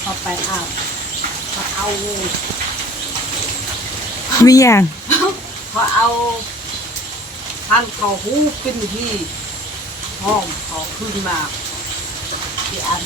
เขาไปอาบเขาเอามีอย่างเขาเอาท่านเขาหูขึ้นที่ห้องเขาขึ้นมาที่อัน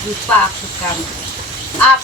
อยู่ปากคือกันอาบ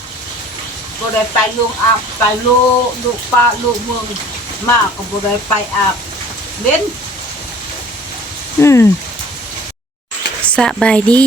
ก็ได้ไปลงอาบไปโลลูกป้าลูกเมืองมากก็บ่ได้ไปอาบเล่นอืม สบายดี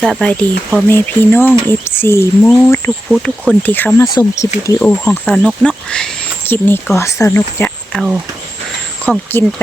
สบายดีพ่อแม่พี่น้อง FC โมดทุกผู้ทุกคนที่เข้ามาชมคลิปวิดีโอของสาวนกเนาะคลิปนี้ก็สาวนกจะเอาของกินไป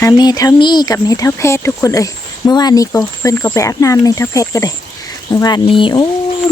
หาเมเท่ามีกับเมเท่าแพททุกคนเอ้ยเมื่อวานนี้ก็เพิ่อนก็ไปอาบน้ำเมเท่าแพทก็ได้เมื่อวานนี้โอ้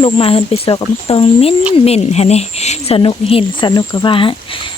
ลงมาเพิ่นไปสอกกับมักตองเม็นเหม็นฮะเนี่ยสนุกเห็นสนุกก็ว่าฮะ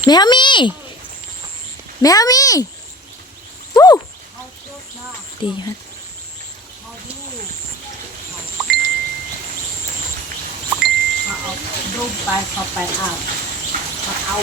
แมวมี่แมวมี่วู้ ดีฮะเขาเอาลูกไปเขาไปอาบเขาเอา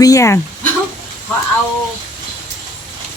มีอย่างเขาเอา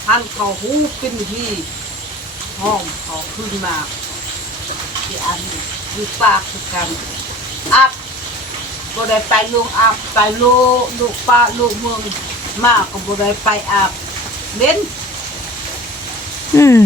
ท่านเขาหูขึ้นที่ห้องเขาขึ้นมาที่อันอยู่ปากคือกันอาบก็ได้ไปลงอาบไปโลลูกป้าลูกเมืองมากก็บ่ได้ไปอาบเล่น อืม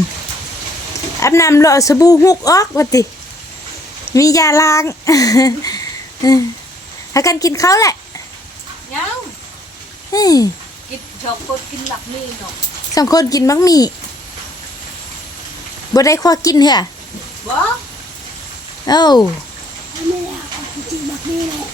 อาบน้ำเลาะสบู่ฮุกออกว่าติ มียาล้างอืมหากันกินข้าวแหละยังอืมกินชอบคนกินหลักนี่เนาะสองคนกินมังมีบ่ได้ขวากินเหรอบ่เอ้าไม่ได้เอากินติมักนี่แหละ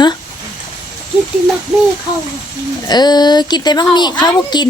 ฮะกินติมักนี่เข้ากินเออ กินแต่มังมีข้าวบ่กิน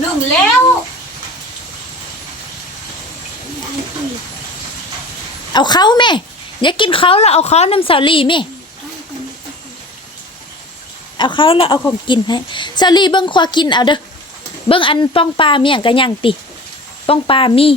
หนึ่งแล้ว ยายตี เอาเขาแม่อย่ากินเขาแล้วเอาเขาน้ำสาลีแม่เอาเขาแล้วเอาของกินให้สาลีเบิ้งควากินเอาเด้อเบิ้งอันป้องปลาเมียงกันยังติป้องปลามี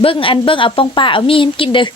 เบิ้งอันเบิ้งเอาป้องปลาเอามีให้กินเด้อ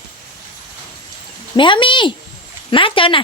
แมวมี มาเจ้าน่ะ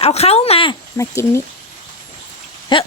เอาเขามา มากินนี่เฮ้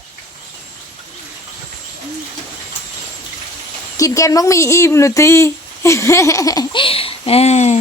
กินแกนมังมีอิ่มหรือตี เออ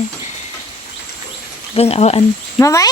เบิ่งเอาอัน มาไว้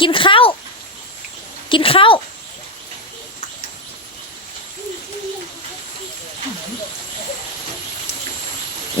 กินข้าว กินข้าว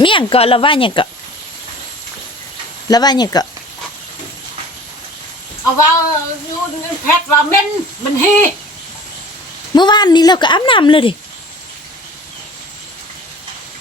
เมี่ยงก็ละว่าหยังก็ละว่าหยังก็เอาว่าอยู่แพทย์ว่าเม่นมันฮีเมื่อวานนี้เราก็อาบน้ำเลยดิ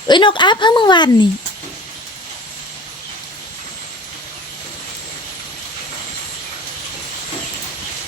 เอ้ยนกอาบเพิ่เมื่อวานนี่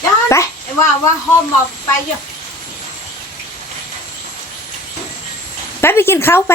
จ้า ไป ไอ้ ว่าว่าหอมมาไปเยอะไปไปกินข้าวไป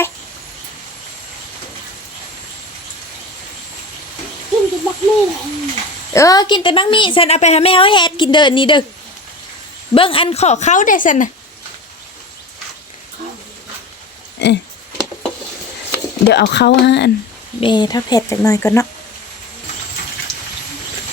กินติมักนี่แหละเออ กินแต่บังมีสันเอาไปหาแม่เขาแฮดกินเดินนี่เด้อเบิ่งอันขอเขาเด้อสันนะเออเดี๋ยวเอาเข้าฮะอันเบถ้าเผ็ดจากหน่อยก่อนเนาะ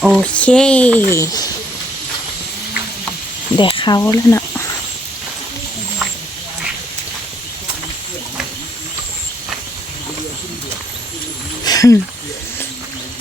โอเค เดี๋ยวเขาแล้วเนาะ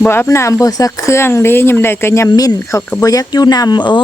บ่อาบน้ำบ่ซักเครื่องเด้ยามใดก็ยามมิ่นเขาก็บ่อยากอยู่นำโอ้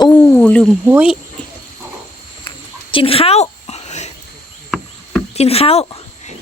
อู้ลืมห้วยกินข้าวกินข้าว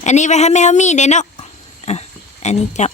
อันนี้ไว้ให้แมวมีเด้เนาะอะอันนี้จับ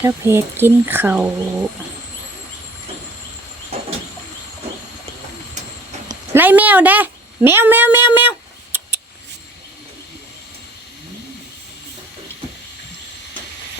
ถ้าเพจกินเขาไล่แมวเด้แมวแมวแมวแมว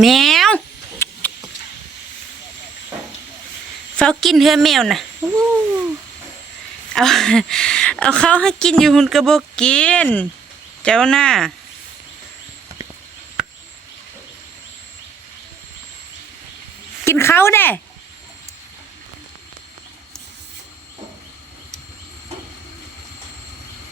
แมวเฝ้ากินเฮือแมวน่ะเอาเอาเข้าให้กินอยู่หุ่นกระบอกกิน เจ้าน่ะกินข้าว เด้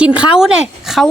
กินเขาเด้เขา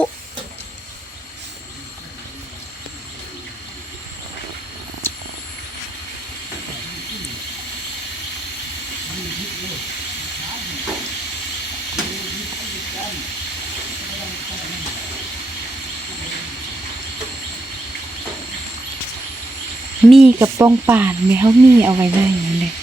มีกับป้องป่านแม่เฮามีเอาไว้ได้นั่นแหละ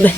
เบิ่ง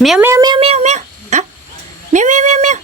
แมวแมวแมวแมวแมวอะแมวแมวแมวแมว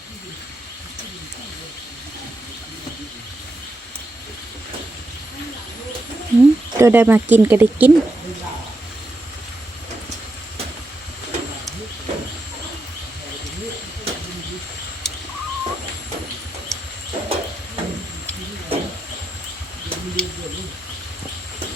อืมตัวได้มากินก็ได้กิน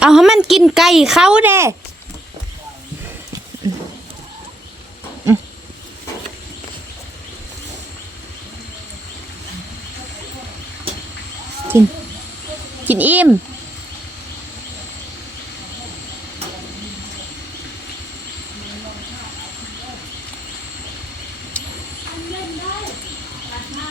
เอาให้มันกินไก่ เขาเด้กิน กินอิ่ม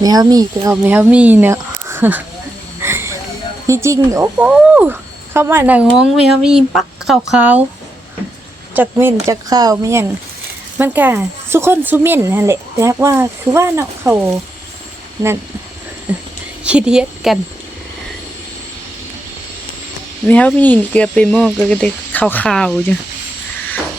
แมวมีก็เอาแมวมีเนาะที่จริงโอ้โหเข้ามาหนังห้องแมวมีปักขาวๆจากเม่นจากข้าวไม่ยังมันก็สุคนสุเม่นนั่นแหละแต่ว่าคือว่าเนาะเขานั่นคิดเฮ็ดกันแมวมีนี่เกือบไปมองก็ได้ขาวๆจ้ะ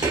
เ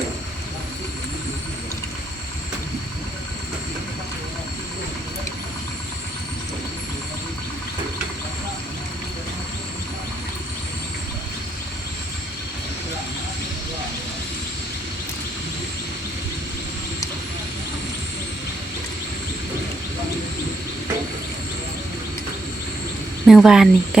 เมื่อวานนี่แก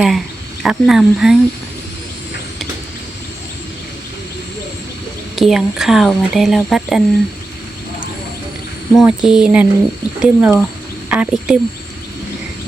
อับนำให้ เกียงข้าวมาได้แล้วบัดอัน โมจีนั่นอีกตึมเราอาบอีกตึม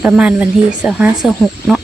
ประมาณวันที่สห้าสหกเนาะ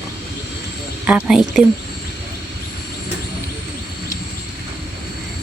อาบให้อีกตึม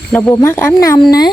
เราบ่มักอาบน้ำนะ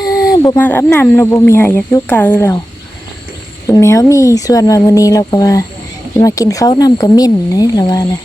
บ่มักอาบน้ำเราบ่มีหาอยากยู่ไกลแล้วคุณแมวมีส่วนว่าวันนี้เราก็ว่า มากินข้าวน้ำกระมิ่นนี่เราว่านะ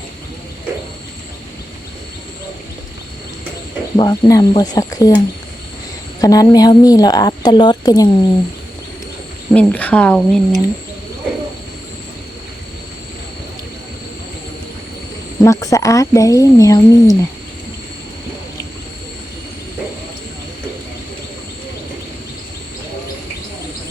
บอบนำบ่ซักเครื่องขนาดไม่เขามีเราอัพตลอดก็ยังมิ่นข้าวมิ่นนั้นมักสะอาดได้แมวมีนะ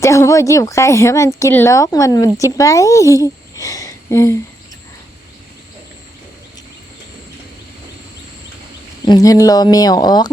เจ้าบ่หยิบไข่ให้มันกินลอกมันมันจิบไว้เห็นรอแมวออก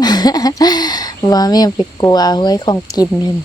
ว่าแมวไปกลัวเอาไว้ของกินมัน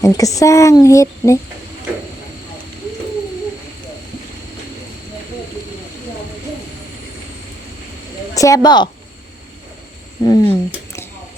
มันก็สร้างเฮ็ดนี่แซ่บบ่อืม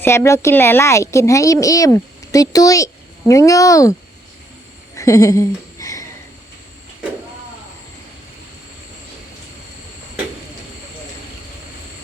แซบเรากินหลายๆกินให้อิ่มๆ ตุยๆยูยู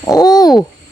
โอ้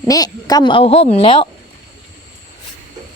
เนี่กำเอาห่มแล้ว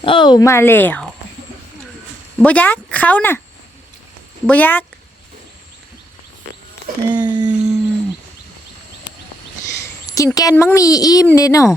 โอ้มาแล้วบยักเขาน่ะบยักกินแกนมังมีอิ่มเด้เนาะ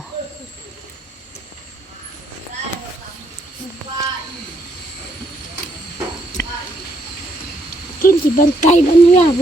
กินที่ บันไกบันเรือไป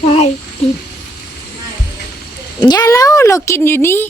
ไปกินย่าแล้วเรากินอยู่นี่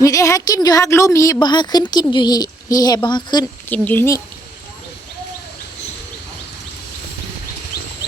มีได้ฮักกินอยู่ฮักลุ่มฮีบ่ฮักขึ้นกินอยู่ฮีฮีแฮบ่ฮักขึ้นกินอยู่นี่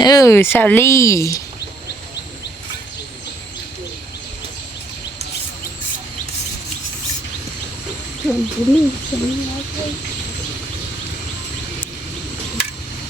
เออสาลี่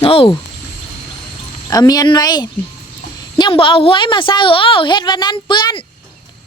โอ้ เอาเมียนไว้ ยังบ่เอาหวยมาใส่โอ้เฮ็ดวันนั้นเปื้อน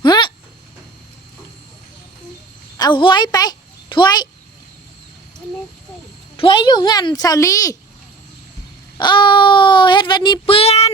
ฮะเอาหวยไปถ้วยถ้วยอยู่เฮือนสาวลีโอ้เฮ็ดวันนี้เปื้อน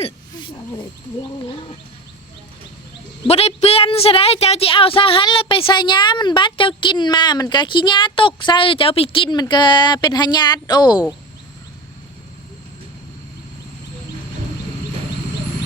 บ่ได้เปื้อนซะได้เจ้าจิเอาซะหันแล้วไปใส่ยามันบัดเจ้ากินมา มันก็ขี้ยาตกซะเจ้าไปกินมันก็เป็นหญาดโอ้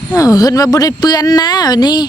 เออเห็นว่าบ่ได้เปื้อนนะวันนี้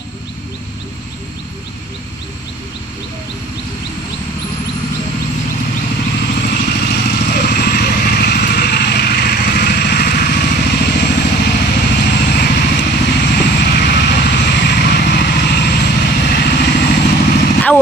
เอา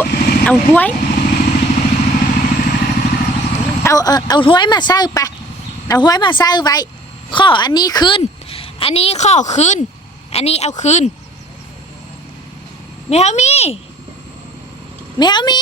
เอาถ้วย เอาเอาเอาถ้วยมาใส่ไป เอาถ้วยมาใส่ไว้ ข้ออันนี้คืนอันนี้ข้อคืน อันนี้เอาคืนแมวมีแมวมี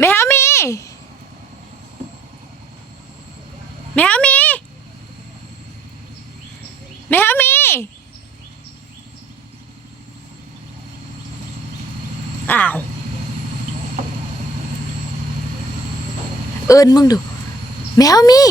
แมวมีแมวมีแมวมีอ้าวเอินมึงดูแมวมี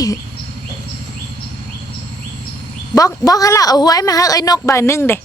บอกบอกให้เราเอาไว้มาให้ไอ้นกใบหนึ่งเด้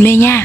เมีย่า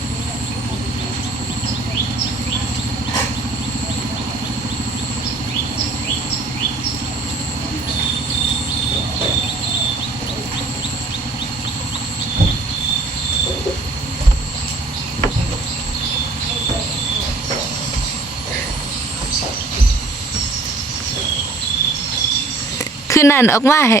คือนั่นออกมาให้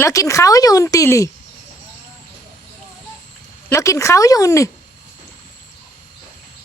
เรากินเขาวอยู่ตีลีเรากินเขาวอยู่นี่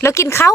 เรากินเขาว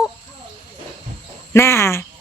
น่า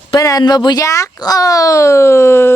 เปิ้นอันว่าบ่อยากเออ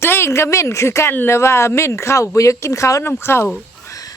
ตัวเองก็เม็นคือกันแล้วว่าเม็นข้าบ่อยากกินเขาวน้ำข้าว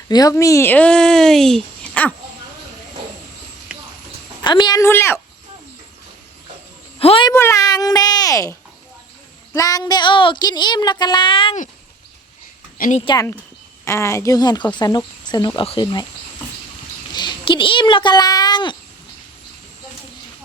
มีครับมีเอ้ยอ้าวเอามีอันหุ่นแล้วเฮ้ยบ่ล้างเด้ ล้างเด้โอกินอิ่มแล้วก็ล้าง อันนี้จานอ่าอยู่เฮือนของสนุกสนุกเอาคืนไว้กินอิ่มแล้วก็ล้าง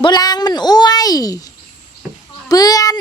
โบลางมันอ้วย เปื้อน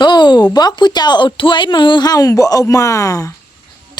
โอ้บอกผู้เจ้าเอาถ้วยมาให้เฮาบ่เอามา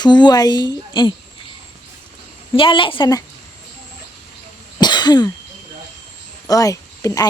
ถ้วยเอ้ยย่าและซะนะ โอ้ย เป็นไอ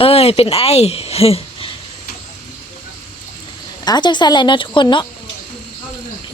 เอ้ย เป็นไอเอาจากสันเลยเนาะทุกคนเนาะ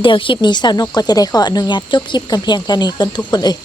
เดี๋ยวคลิปนี้สาวนกก็จะได้ขออนุญาตจบคลิปกันเพียงแค่นี้กันทุกคนเอ้ย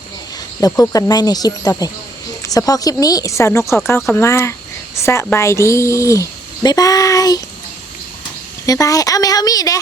เดี๋ยวพบกันใหม่ในคลิปต่อไปเฉพาะคลิปนี้สาวนกขอกล่าวคำว่าสบายดีบ๊ายบายบ๊ายบายเอาไม่เฮามีเด้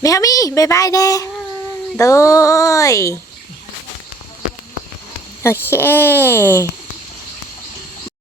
ไม่เฮามีบ๊ายบายเด้ ด้วย โอเค